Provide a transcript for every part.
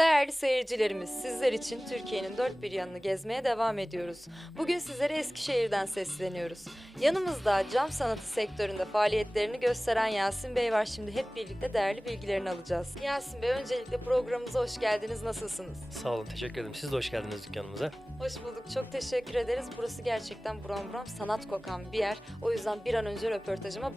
there Değerli seyircilerimiz, sizler için Türkiye'nin dört bir yanını gezmeye devam ediyoruz. Bugün sizlere Eskişehir'den sesleniyoruz. Yanımızda cam sanatı sektöründe faaliyetlerini gösteren Yasin Bey var. Şimdi hep birlikte değerli bilgilerini alacağız. Yasin Bey, öncelikle programımıza hoş geldiniz. Nasılsınız? Sağ olun, teşekkür ederim. Siz de hoş geldiniz dükkanımıza. Hoş bulduk. Çok teşekkür ederiz. Burası gerçekten buram buram sanat kokan bir yer. O yüzden bir an önce röportajıma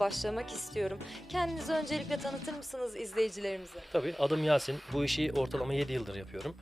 başlamak istiyorum. Kendinizi öncelikle tanıtır mısınız izleyicilerimize? Tabii adım Yasin. Bu işi ortalama 7 yıldır yapıyorum.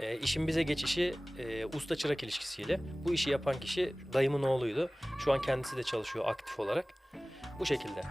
E, işin bize geçişi e, usta çırak ilişkisiyle. Bu işi yapan kişi dayımın oğluydu. Şu an kendisi de çalışıyor aktif olarak. Bu şekilde.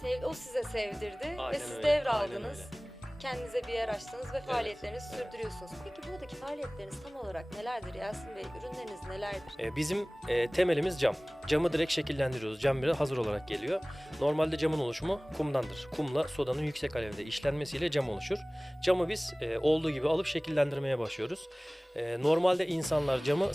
Sev, o size sevdirdi ve Aynen siz öyle, devraldınız. aynen Kendinize bir yer açtınız ve faaliyetlerinizi sürdürüyorsunuz. Peki buradaki faaliyetleriniz olarak nelerdir Yasin Bey? Ürünleriniz nelerdir? E, bizim e, temelimiz cam. Camı direkt şekillendiriyoruz. Cam bile hazır olarak geliyor. Normalde camın oluşumu kumdandır. Kumla sodanın yüksek alevde işlenmesiyle cam oluşur. Camı biz e, olduğu gibi alıp şekillendirmeye başlıyoruz. E, normalde insanlar camı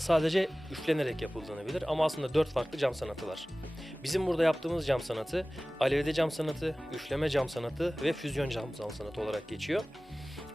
sadece üflenerek yapıldığını bilir ama aslında dört farklı cam sanatı var. Bizim burada yaptığımız cam sanatı alevde cam sanatı, üfleme cam sanatı ve füzyon cam sanatı olarak geçiyor.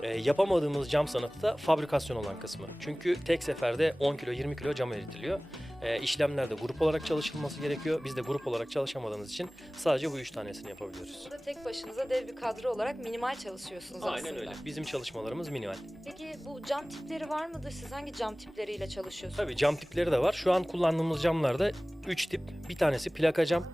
E, yapamadığımız cam sanatı da fabrikasyon olan kısmı. Çünkü tek seferde 10 kilo 20 kilo cam eritiliyor. E, işlemlerde grup olarak çalışılması gerekiyor. Biz de grup olarak çalışamadığımız için sadece bu üç tanesini yapabiliyoruz. Burada tek başınıza dev bir kadro olarak minimal çalışıyorsunuz aslında. Aynen öyle. Bizim çalışmalarımız minimal. Peki bu cam tipleri var mıdır? Siz hangi cam tipleriyle çalışıyorsunuz? Tabii cam tipleri de var. Şu an kullandığımız camlarda 3 tip. Bir tanesi plaka cam,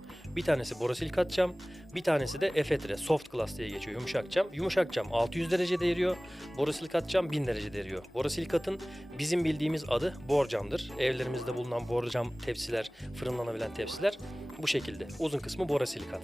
bir tanesi borosilikat cam, bir tanesi de efetre, soft glass diye geçiyor yumuşak cam. Yumuşak cam 600 derecede eriyor, borosilikat cam 1000 derecede eriyor. Borosilikatın bizim bildiğimiz adı borcamdır. Evlerimizde bulunan borcam tepsiler, fırınlanabilen tepsiler bu şekilde. Uzun kısmı borosilikat.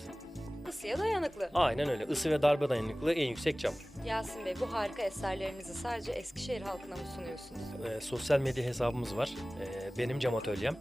Isıya dayanıklı. Aynen öyle. Isı ve darbe dayanıklılığı en yüksek cam. Yasin Bey bu harika eserlerinizi sadece Eskişehir halkına mı sunuyorsunuz? Ee, sosyal medya hesabımız var. Ee, benim cam atölyem.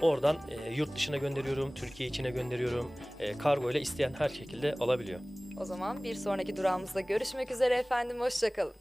Oradan e, yurt dışına gönderiyorum, Türkiye içine gönderiyorum. E, kargo ile isteyen her şekilde alabiliyor. O zaman bir sonraki durağımızda görüşmek üzere efendim. Hoşçakalın.